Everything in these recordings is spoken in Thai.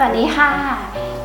สวัสดีค่ะ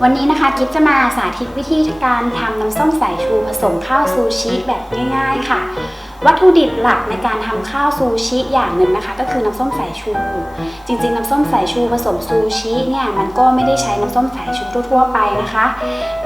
วันนี้นะคะกิฟจะมาสาธิตวิธีการทำน้ำส้มสายชูผสมข้าวซูชิแบบง่ายๆค่ะ วัตถุดิบหลักในการทำข้าวซูชิอย่างหนึ่งนะคะ ก็คือน้ำส้มสายชู จริงๆ น้ำส้มสายชูผสมซูชิเนี่ยมันก็ไม่ได้ใช้น้ำส้มสายชูทั่วๆไปนะคะ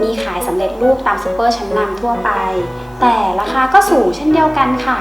มีขายสำเร็จรูปตามซูเปอร์ชั้นนำทั่วไป แต่ราคาก็สูงเช่นเดียวกันค่ะ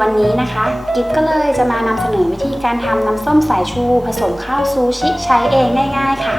วันนี้นะคะกิฟก็เลยจะมานำเสนอวิธีการทำน้ำส้มสายชู ผสมข้าวซูชิใช้เองง่ายๆค่ะ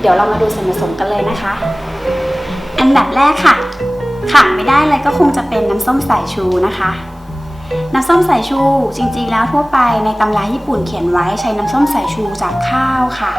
เดี๋ยวเรามาดูส่วนผสมกันเลยนะคะ อันดับแรกค่ะขาดไม่ได้เลยก็คงจะเป็นน้ำส้มสายชูนะคะ น้ำส้มสายชูจริงๆแล้วทั่วไปในตำราญี่ปุ่นเขียนไว้ใช้น้ำส้มสายชูจากข้าวค่ะ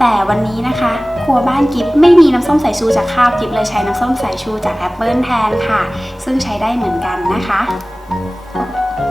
แต่วันนี้นะคะ ครัวบ้านกิฟไม่มีน้ำส้มสายชูจากข้าวกิฟเลยใช้น้ำส้มสายชูจากแอปเปิลแทนค่ะ ซึ่งใช้ได้เหมือนกันนะคะ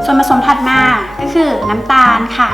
ส่วนผสมถัดมาก็คือน้ำตาลค่ะ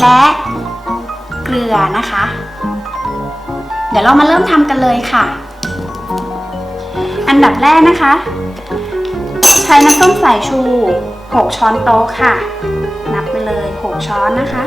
และเกลือนะคะ เดี๋ยวเรามาเริ่มทำกันเลยค่ะ อันดับแรกนะคะ ใช้น้ำส้มสายชู 6 ช้อนโต๊ะค่ะ นับไปเลย 6 ช้อนนะคะ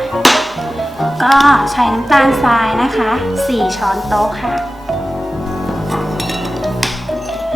ก็ใช้น้ำตาลทรายนะคะ 4 ช้อนโต๊ะค่ะ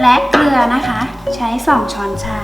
และเกลือนะคะ ใช้ 2 ช้อนชา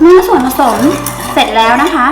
เมื่อส่วนผสมเสร็จแล้วนะคะ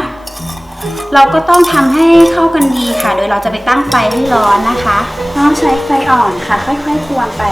เราก็ต้องทำให้เข้ากันดีค่ะ โดยเราจะไปตั้งไฟให้ร้อนนะคะต้องใช้ไฟอ่อนค่ะ ค่อยๆกวนไป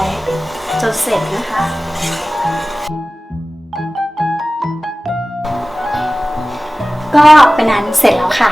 จนเสร็จนะคะ ก็เป็นนั้นเสร็จแล้วค่ะ